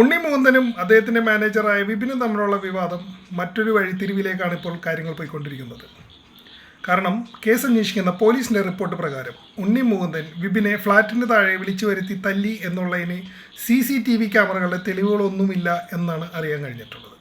ഉണ്ണി മുകുന്ദനും അദ്ദേഹത്തിന്റെ മാനേജറായ വിപിനും തമ്മിലുള്ള വിവാദം മറ്റൊരു വഴിത്തിരിവിലേക്കാണ് ഇപ്പോൾ കാര്യങ്ങൾ പോയിക്കൊണ്ടിരിക്കുന്നത്. കാരണം കേസ് അന്വേഷിക്കുന്ന പോലീസിന്റെ റിപ്പോർട്ട് പ്രകാരം ഉണ്ണി മുകുന്ദൻ വിപിനെ ഫ്ളാറ്റിന് താഴെ വിളിച്ചു വരുത്തി തല്ലി എന്നുള്ളതിന് സി സി ടി വി ക്യാമറകളുടെ തെളിവുകളൊന്നുമില്ല എന്നാണ് അറിയാൻ കഴിഞ്ഞിട്ടുള്ളത്.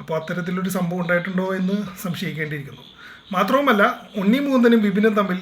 അപ്പോൾ അത്തരത്തിലൊരു സംഭവം ഉണ്ടായിട്ടുണ്ടോ എന്ന് സംശയിക്കേണ്ടിയിരിക്കുന്നു. മാത്രവുമല്ല ഉണ്ണി മുകുന്ദനും വിപിനും തമ്മിൽ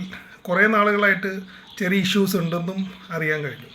കുറേ നാളുകളായിട്ട് ചെറിയ ഇഷ്യൂസ് ഉണ്ടെന്നും അറിയാൻ കഴിഞ്ഞു.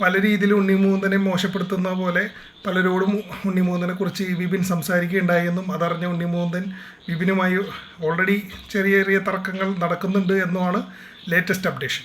പല രീതിയിൽ ഉണ്ണിമൂന്തനെ മോശപ്പെടുത്തുന്ന പോലെ പലരോടും ഉണ്ണിമൂന്തനെ കുറിച്ച് വിപിൻ സംസാരിക്കുകയുണ്ടായെന്നും അതറിഞ്ഞ ഉണ്ണിമൂന്തൻ വിപിനുമായി ഓൾറെഡി ചെറിയ ചെറിയ തർക്കങ്ങൾ നടക്കുന്നുണ്ട് എന്നുമാണ് ലേറ്റസ്റ്റ് അപ്ഡേഷൻ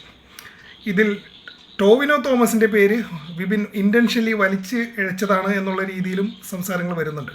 ഇതിൽ ടോവിനോ തോമസിന്റെ പേര് വിപിൻ ഇന്റൻഷ്യലി വലിച്ച് ഇഴച്ചതാണ് എന്നുള്ള രീതിയിലും സംസാരങ്ങൾ വരുന്നുണ്ട്.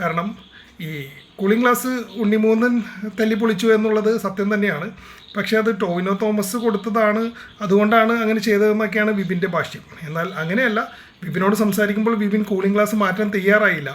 കാരണം ഈ കൂളിംഗ് ഗ്ലാസ് ഉണ്ണിമൂന്നൻ തല്ലിപ്പൊളിച്ചു എന്നുള്ളത് സത്യം തന്നെയാണ്. പക്ഷേ അത് ടോവിനോ തോമസ് കൊടുത്തതാണ്. അതുകൊണ്ടാണ് അങ്ങനെ ചെയ്തതെന്നൊക്കെയാണ് വിപിന്റെ ഭാഷ്യം. എന്നാൽ അങ്ങനെയല്ല വിപിനോട് സംസാരിക്കുമ്പോൾ വിപിൻ കൂളിംഗ് ഗ്ലാസ് മാറ്റാൻ തയ്യാറായില്ല.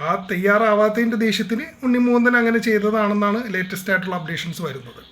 ആ തയ്യാറാവാത്തതിന്റെ ദേഷ്യത്തിന് ഉണ്ണിമൂന്തൻ അങ്ങനെ ചെയ്തതാണെന്നാണ് ലേറ്റസ്റ്റ് ആയിട്ടുള്ള അപ്ഡേഷൻസ് വരുന്നത്.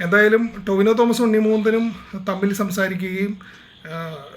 എന്തായാലും ടോവിനോ തോമസ് ഉണ്ണിമൂന്തനും തമ്മിൽ സംസാരിക്കുകയും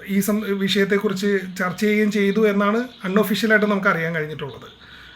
ഈ സം വിഷയത്തെക്കുറിച്ച് ചർച്ച ചെയ്യുകയും ചെയ്തു എന്നാണ് അൺഒഫീഷ്യലായിട്ട് നമുക്ക് അറിയാൻ കഴിഞ്ഞിട്ടുള്ളത്.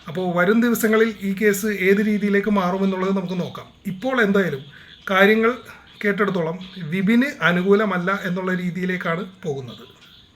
അപ്പോൾ വരും ദിവസങ്ങളിൽ ഈ കേസ് ഏത് രീതിയിലേക്ക് മാറുമെന്നുള്ളത് നമുക്ക് നോക്കാം. ഇപ്പോൾ എന്തായാലും കാര്യങ്ങൾ കേട്ടെടുത്തോളം വിപിന് അനുകൂലമല്ല എന്നുള്ള രീതിയിലേക്കാണ് പോകുന്നത്.